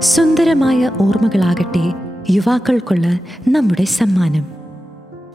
സുന്ദരമായ ഓർമ്മകളാകട്ടെ യുവാക്കൾക്കുള്ള നമ്മുടെ സമ്മാനം.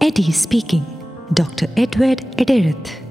Eddie speaking doctor Edward Edezhath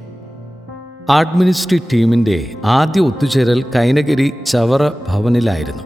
administrative ടീമിന്റെ ആദ്യ ഒത്തുചേരൽ കൈനഗിരി ചവറ ഭവനിലായിരുന്നു.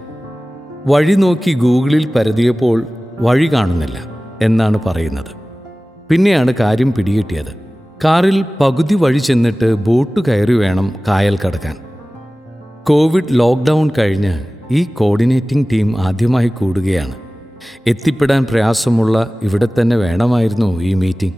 വഴി നോക്കി ഗൂഗിളിൽ പരതിയപ്പോൾ വഴി കാണുന്നില്ല എന്നാണ് പറയുന്നത്. പിന്നെയാണ് കാര്യം പിടികിട്ടിയത്. കാറിൽ പകുതി വഴി ചെന്നിട്ട് ബോട്ട് കയറി വേണം കായൽ കടക്കാൻ. കോവിഡ് ലോക്ക്ഡൗൺ കഴിഞ്ഞ് ഈ കോർഡിനേറ്റിംഗ് ടീം ആദ്യമായി കൂടുകയാണ്. എത്തിപ്പെടാൻ പ്രയാസമുള്ള ഇവിടെ തന്നെ വേണമായിരുന്നു ഈ മീറ്റിംഗ്.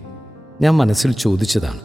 ഞാൻ മനസ്സിൽ ചോദിച്ചതാണ്.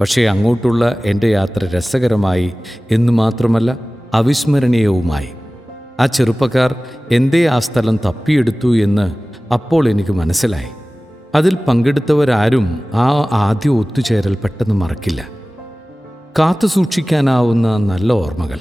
പക്ഷേ അങ്ങോട്ടുള്ള എന്റെ യാത്ര രസകരമായി എന്നു മാത്രമല്ല അവിസ്മരണീയവുമായി. ആ ചെറുപ്പക്കാർ എന്തേ ആ സ്ഥലം തപ്പിയെടുത്തു എന്ന് അപ്പോൾ എനിക്ക് മനസ്സിലായി. അതിൽ പങ്കെടുത്തവരാരും ആ ആദ്യ ഒത്തുചേരൽ പെട്ടെന്ന് മറക്കില്ല. കാത്തു സൂക്ഷിക്കാനാവുന്ന നല്ല ഓർമ്മകൾ.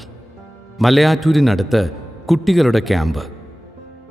മലയാറ്റൂരിനടുത്ത് കുട്ടികളുടെ ക്യാമ്പ്.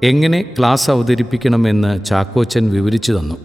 എങ്ങനെ ക്ലാസ് അവതരിപ്പിക്കണമെന്ന് ചാക്കോച്ചൻ വിവരിച്ചു തന്നു.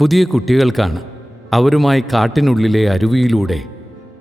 പുതിയ കുട്ടികൾക്കാണ് അവരുമായി കാട്ടിനുള്ളിലെ അരുവിയിലൂടെ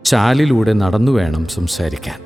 ചാലിലൂടെ നടന്നു വേണം സംസാരിക്കാൻ.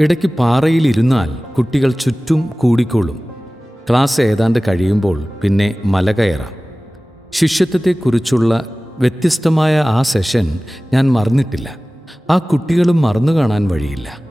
ഇടയ്ക്ക് പാറയിലിരുന്നാൽ കുട്ടികൾ ചുറ്റും കൂടിക്കൊള്ളും ക്ലാസ് ഏതാണ്ട് കഴിയുമ്പോൾ പിന്നെ മല കയറാം. ശിഷ്യത്വത്തെക്കുറിച്ചുള്ള വ്യത്യസ്തമായ ആ സെഷൻ ഞാൻ മറന്നിട്ടില്ല. ആ കുട്ടികളും മറന്നു കാണാൻ വഴിയില്ല.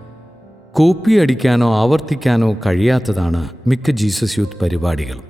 കോപ്പി അടിക്കാനോ ആവർത്തിക്കാനോ കഴിയാത്തതാണ് മിക്ക ജീസസ് യൂത്ത് പരിപാടികളും.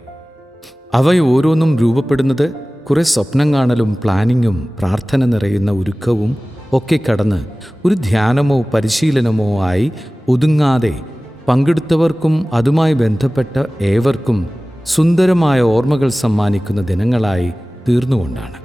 അവ ഓരോന്നും രൂപപ്പെടുന്നത് കുറെ സ്വപ്നം കാണലും പ്ലാനിങ്ങും പ്രാർത്ഥന നിറയുന്ന ഒരുക്കവും ഒക്കെ കടന്ന് ഒരു ധ്യാനമോ പരിശീലനമോ ആയി ഒതുങ്ങാതെ പങ്കെടുത്തവർക്കും അതുമായി ബന്ധപ്പെട്ട ഏവർക്കും സുന്ദരമായ ഓർമ്മകൾ സമ്മാനിക്കുന്ന ദിനങ്ങളായി തീർന്നുകൊണ്ടാണ്.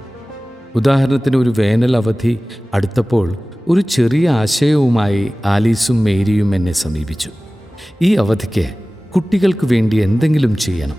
ഉദാഹരണത്തിന് ഒരു വേനൽ അവധി അടുത്തപ്പോൾ ഒരു ചെറിയ ആശയവുമായി ആലീസും മേരിയും എന്നെ സമീപിച്ചു. ഈ അവധിക്ക് കുട്ടികൾക്ക് വേണ്ടി എന്തെങ്കിലും ചെയ്യണം.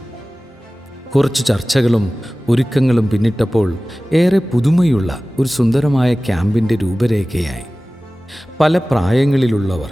കുറച്ച് ചർച്ചകളും ഒരുക്കങ്ങളും പിന്നിട്ടപ്പോൾ ഏറെ പുതുമയുള്ള ഒരു സുന്ദരമായ ക്യാമ്പിന്റെ രൂപരേഖയായി. പല പ്രായങ്ങളിലുള്ളവർ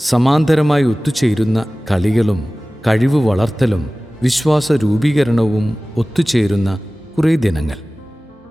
സമാന്തരമായി ഒത്തുചേരുന്ന കളികളും കഴിവ് വളർത്തലും വിശ്വാസ രൂപീകരണവും ഒത്തുചേരുന്ന കുറേ ദിനങ്ങൾ.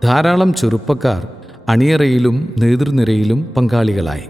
ധാരാളം ചെറുപ്പക്കാർ അണിയറയിലും നേതൃനിരയിലും പങ്കാളികളായി.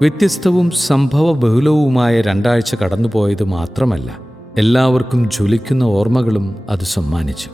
വ്യത്യസ്തവും സംഭവ ബഹുലവുമായ രണ്ടാഴ്ച കടന്നുപോയത് മാത്രമല്ല എല്ലാവർക്കും ജ്വലിക്കുന്ന ഓർമ്മകളും അത് സമ്മാനിച്ചു.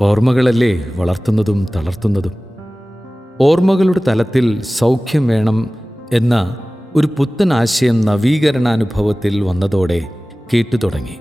ഓർമ്മകളല്ലേ വളർത്തുന്നതും തളർത്തുന്നതും? ഓർമ്മകളുടെ തലത്തിൽ സൗഖ്യം വേണം എന്ന ഒരു പുത്തൻ ആശയം നവീകരണാനുഭവത്തിൽ വന്നതോടെ കേട്ടു തുടങ്ങി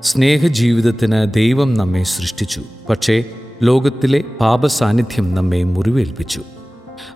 സ്നേഹജീവിതത്തിന് ദൈവം നമ്മെ സൃഷ്ടിച്ചു. പക്ഷേ ലോകത്തിലെ പാപസാന്നിധ്യം നമ്മെ മുറിവേൽപ്പിച്ചു.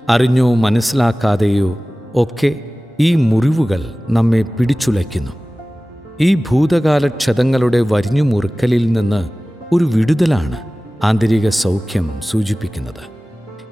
അറിഞ്ഞോ മനസ്സിലാക്കാതെയോ ഒക്കെ ഈ മുറിവുകൾ നമ്മെ പിടിച്ചുലയ്ക്കുന്നു. ഈ ഭൂതകാല ക്ഷതങ്ങളുടെ വരിഞ്ഞു മുറുക്കലിൽ നിന്ന് ഒരു വിടുതലാണ് ആന്തരിക സൗഖ്യം സൂചിപ്പിക്കുന്നത്.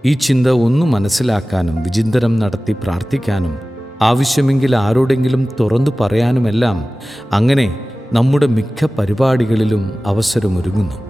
ഈ ചിന്ത ഒന്ന് മനസ്സിലാക്കാനും വിചിന്തനം നടത്തി പ്രാർത്ഥിക്കാനും ആവശ്യമെങ്കിൽ ആരോടെങ്കിലും തുറന്നു പറയാനുമെല്ലാം അങ്ങനെ നമ്മുടെ മിക്ക പരിപാടികളിലും അവസരമൊരുങ്ങുന്നു.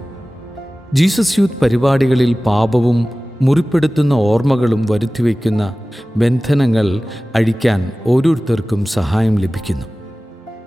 ജീസസ് യൂത്ത് പരിപാടികളിൽ പാപവും മുറിപ്പെടുത്തുന്ന ഓർമ്മകളും വരുത്തിവെക്കുന്ന ബന്ധനങ്ങൾ അഴിക്കാൻ ഓരോരുത്തർക്കും സഹായം ലഭിക്കുന്നു.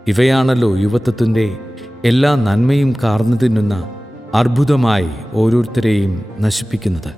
ഇവയാണല്ലോ യുവത്വത്തിന്റെ എല്ലാ നന്മയും കാർന്നു തിന്നുന്ന അർബുദമായി ഓരോരുത്തരെയും നശിപ്പിക്കുന്നത്.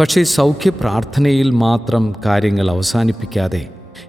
പക്ഷേ സൗഖ്യ പ്രാർത്ഥനയിൽ മാത്രം കാര്യങ്ങൾ അവസാനിപ്പിക്കാതെ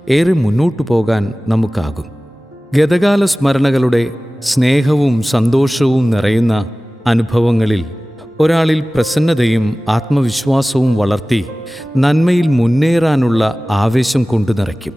ഏറെ മുന്നോട്ടു പോകാൻ നമുക്കാകും. ഗതകാല സ്മരണകളുടെ സ്നേഹവും സന്തോഷവും നിറയുന്ന അനുഭവങ്ങളിൽ ഒരാളിൽ പ്രസന്നതയും ആത്മവിശ്വാസവും വളർത്തി നന്മയിൽ മുന്നേറാനുള്ള ആവേശം കൊണ്ടു നിറയ്ക്കും.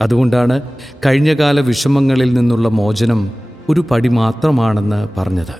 അതുകൊണ്ടാണ് കഴിഞ്ഞകാല വിഷമങ്ങളിൽ നിന്നുള്ള മോചനം ഒരു പടി മാത്രമാണെന്ന് പറഞ്ഞത്.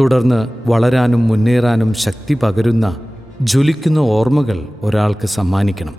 തുടർന്ന് വളരാനും മുന്നേറാനും ശക്തി പകരുന്ന ജ്വലിക്കുന്ന ഓർമ്മകൾ ഒരാൾക്ക് സമ്മാനിക്കണം.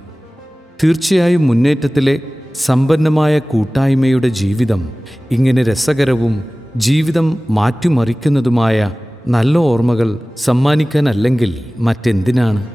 തീർച്ചയായും മുന്നേറ്റത്തിലെ സമ്പന്നമായ കൂട്ടായ്മയുടെ ജീവിതം ഇങ്ങനെ രസകരവും ജീവിതം മാറ്റിമറിക്കുന്നതുമായ നല്ല ഓർമ്മകൾ സമ്മാനിക്കാനല്ലെങ്കിൽ മറ്റെന്തിനാണ്?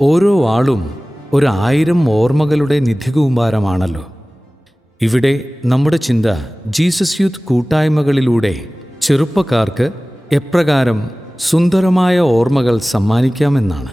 ഓരോ ആളും ഒരായിരം ഓർമ്മകളുടെ നിധികൂമ്പാരമാണല്ലോ. ഇവിടെ നമ്മുടെ ചിന്ത ജീസസ് യൂത്ത് കൂട്ടായ്മകളിലൂടെ ചെറുപ്പക്കാർക്ക് എപ്രകാരം സുന്ദരമായ ഓർമ്മകൾ സമ്മാനിക്കാമെന്നാണ്.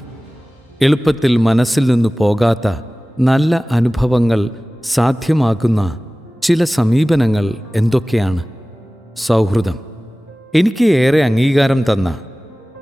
എളുപ്പത്തിൽ മനസ്സിൽ നിന്നു പോകാത്ത നല്ല അനുഭവങ്ങൾ സാധ്യമാക്കുന്ന ചില സമീപനങ്ങൾ എന്തൊക്കെയാണ്? സൗഹൃദം. എനിക്ക് ഏറെ അംഗീകാരം തന്ന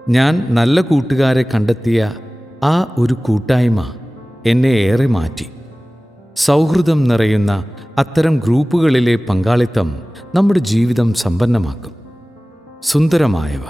ഞാൻ നല്ല കൂട്ടുകാരെ കണ്ടെത്തിയ ആ ഒരു കൂട്ടായ്മ എന്നെ ഏറെ മാറ്റി. സൗഹൃദം നിറയുന്ന അത്തരം ഗ്രൂപ്പുകളിലെ പങ്കാളിത്തം നമ്മുടെ ജീവിതം സമ്പന്നമാക്കും. സുന്ദരമായവ.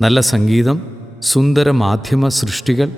നല്ല സംഗീതം സുന്ദര മാധ്യമ സൃഷ്ടികൾ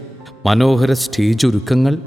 മനോഹര സ്റ്റേജ് ഒരുക്കങ്ങൾ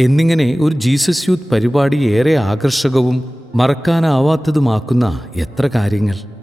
എന്നിങ്ങനെ ഒരു ജീസസ് യൂത്ത് പരിപാടി ഏറെ ആകർഷകവും മറക്കാനാവാത്തതുമാക്കുന്ന എത്ര കാര്യങ്ങൾ.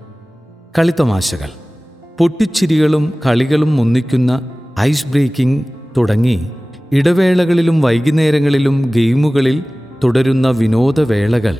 കളിത്തമാശകൾ പൊട്ടിച്ചിരികളും കളികളും ഒന്നിക്കുന്ന ഐസ് ബ്രേക്കിംഗ് തുടങ്ങി ഇടവേളകളിലും വൈകുന്നേരങ്ങളിലും ഗെയിമുകളിൽ തുടരുന്ന വിനോദവേളകൾ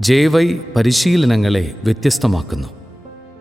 ജെ വൈ പരിശീലനങ്ങളെ വ്യത്യസ്തമാക്കുന്നു.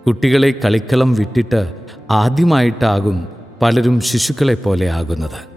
കുട്ടികളെ കളിക്കളം വിട്ടിട്ട് ആദ്യമായിട്ടാകും പലരും ശിശുക്കളെ പോലെ ആകുന്നത്.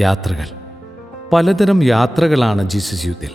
യാത്രകൾ. പലതരം യാത്രകളാണ് ജീസസ് യൂത്തിൽ.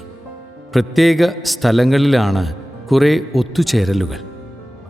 പ്രത്യേക സ്ഥലങ്ങളിലാണ് കുറേ ഒത്തുചേരലുകൾ.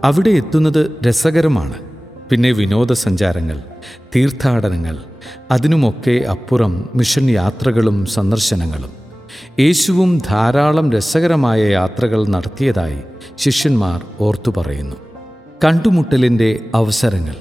അവിടെ എത്തുന്നത് രസകരമാണ്. പിന്നെ വിനോദസഞ്ചാരങ്ങൾ തീർത്ഥാടനങ്ങൾ അതിനുമൊക്കെ അപ്പുറം മിഷൻ യാത്രകളും സന്ദർശനങ്ങളും. യേശുവും ധാരാളം രസകരമായ യാത്രകൾ നടത്തിയതായി ശിഷ്യന്മാർ ഓർത്തു പറയുന്നു. കണ്ടുമുട്ടലിന്റെ അവസരങ്ങൾ.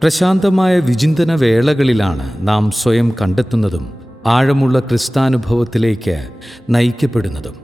പ്രശാന്തമായ വിചിന്തന വേളകളിലാണ് നാം സ്വയം കണ്ടെത്തുന്നതും ആഴമുള്ള ക്രിസ്താനുഭവത്തിലേക്ക് നയിക്കപ്പെടുന്നതും.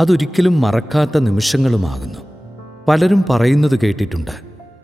അതൊരിക്കലും മറക്കാത്ത നിമിഷങ്ങളുമാകുന്നു. പലരും പറയുന്നത് കേട്ടിട്ടുണ്ട്.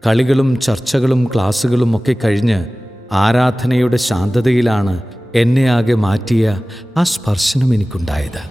കളികളും ചർച്ചകളും ക്ലാസ്സുകളും ഒക്കെ കഴിഞ്ഞ് ആരാധനയുടെ ശാന്തതയിലാണ് എന്നെ ആകെ മാറ്റിയ ആ സ്പർശനം എനിക്കുണ്ടായത്.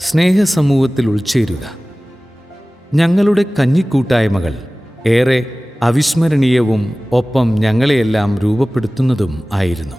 സ്നേഹസമൂഹത്തിൽ ഉൾച്ചേരുക. ഞങ്ങളുടെ കഞ്ഞിക്കൂട്ടായ്മകൾ ഏറെ അവിസ്മരണീയവും ഒപ്പം ഞങ്ങളെയെല്ലാം രൂപപ്പെടുത്തുന്നതും ആയിരുന്നു.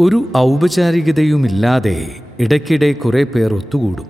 ഒരു ഔപചാരികതയുമില്ലാതെ ഇടയ്ക്കിടെ കുറേ പേർ ഒത്തുകൂടും.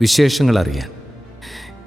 വിശേഷങ്ങൾ അറിയാൻ.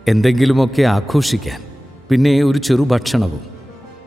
എന്തെങ്കിലുമൊക്കെ ആഘോഷിക്കാൻ പിന്നെ ഒരു ചെറു ഭക്ഷണവും.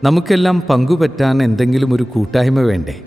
നമുക്കെല്ലാം പങ്കുപറ്റാൻ എന്തെങ്കിലും ഒരു കൂട്ടായ്മ വേണ്ടേ?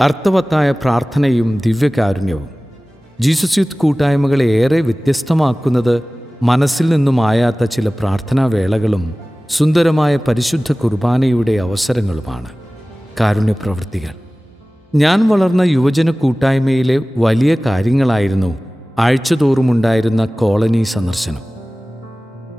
അർത്ഥവത്തായ പ്രാർത്ഥനയും ദിവ്യകാരുണ്യവും. ജീസസ് യൂത്ത് കൂട്ടായ്മകളെ ഏറെ വ്യത്യസ്തമാക്കുന്നത് മനസ്സിൽ നിന്നും ആയാത്ത ചില പ്രാർത്ഥനാ വേളകളും സുന്ദരമായ പരിശുദ്ധ കുർബാനയുടെ അവസരങ്ങളുമാണ്. കാരുണ്യപ്രവൃത്തികൾ. ഞാൻ വളർന്ന യുവജന കൂട്ടായ്മയിലെ വലിയ കാര്യങ്ങളായിരുന്നു ആഴ്ചതോറുമുണ്ടായിരുന്ന കോളനി സന്ദർശനം.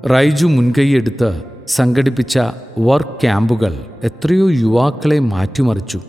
റൈജു മുൻകൈയെടുത്ത് സംഘടിപ്പിച്ച വർക്ക് ക്യാമ്പുകൾ എത്രയോ യുവാക്കളെ മാറ്റിമറിച്ചു.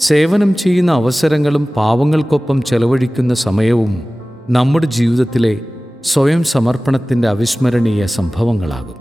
സേവനം ചെയ്യുന്ന അവസരങ്ങളും പാവങ്ങൾക്കൊപ്പം ചെലവഴിക്കുന്ന സമയവും നമ്മുടെ ജീവിതത്തിലെ സ്വയം സമർപ്പണത്തിന്റെ അവിസ്മരണീയ സംഭവങ്ങളാകും.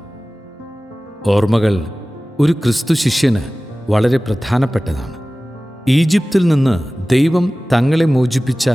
ഓർമ്മകൾ ഒരു ക്രിസ്തു ശിഷ്യന് വളരെ പ്രധാനപ്പെട്ടതാണ്. ഈജിപ്തിൽ നിന്ന് ദൈവം തങ്ങളെ മോചിപ്പിച്ച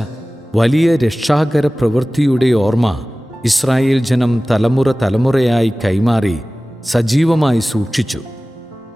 വലിയ രക്ഷാകര പ്രവൃത്തിയുടെ ഓർമ്മ ഇസ്രായേൽ ജനം തലമുറ തലമുറയായി കൈമാറി സജീവമായി സൂക്ഷിച്ചു.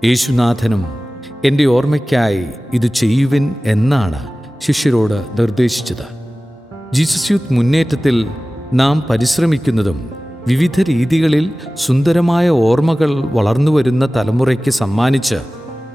യേശുനാഥനും എന്റെ ഓർമ്മയ്ക്കായി ഇത് ചെയ്യുവിൻ എന്നാണ് ശിഷ്യരോട് നിർദ്ദേശിച്ചത്. ജീസസ് യൂത്ത് മുന്നേറ്റത്തിൽ നാം പരിശ്രമിക്കുന്നതും വിവിധ രീതികളിൽ സുന്ദരമായ ഓർമ്മകൾ വളർന്നുവരുന്ന തലമുറയ്ക്ക് സമ്മാനിച്ച്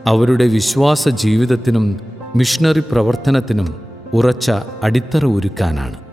അവരുടെ വിശ്വാസ ജീവിതത്തിനും മിഷണറി പ്രവർത്തനത്തിനും ഉറച്ച അടിത്തറ ഒരുക്കാനാണ്.